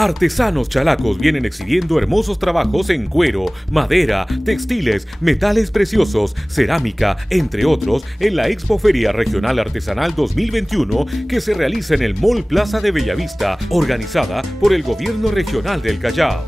Artesanos chalacos vienen exhibiendo hermosos trabajos en cuero, madera, textiles, metales preciosos, cerámica, entre otros, en la Expo Feria Regional Artesanal 2021 que se realiza en el Mall Plaza de Bellavista, organizada por el Gobierno Regional del Callao.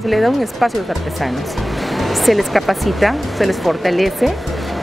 Se le da un espacio a los artesanos, se les capacita, se les fortalece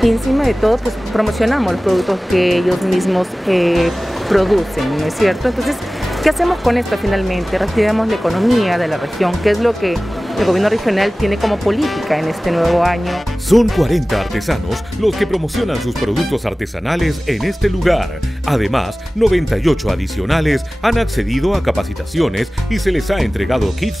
y encima de todo pues promocionamos los productos que ellos mismos eh, producen, ¿no es cierto? Entonces, ¿qué hacemos con esto finalmente? Reactivamos la economía de la región, que es lo que el gobierno regional tiene como política en este nuevo año. Son 40 artesanos los que promocionan sus productos artesanales en este lugar. Además, 98 adicionales han accedido a capacitaciones y se les ha entregado kits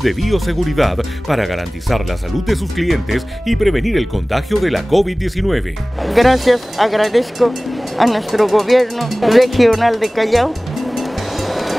de bioseguridad para garantizar la salud de sus clientes y prevenir el contagio de la COVID-19. Gracias, agradezco a nuestro gobierno regional de Callao.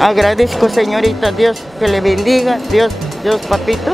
Agradezco, señorita, Dios que le bendiga, Dios, Dios, papito.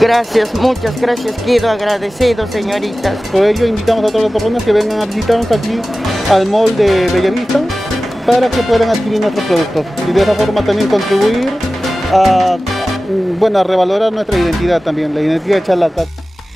Gracias, muchas gracias, quiero agradecido, señoritas. Por ello invitamos a todas las personas que vengan a visitarnos aquí al mall de Bellavista para que puedan adquirir nuestros productos y de esa forma también contribuir a, bueno, a revalorar nuestra identidad también, la identidad de Chalaca.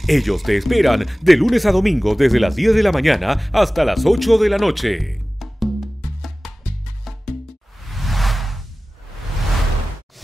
Ellos te esperan de lunes a domingo desde las 10 de la mañana hasta las 8 de la noche.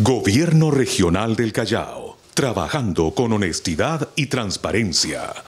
Gobierno Regional del Callao trabajando con honestidad y transparencia.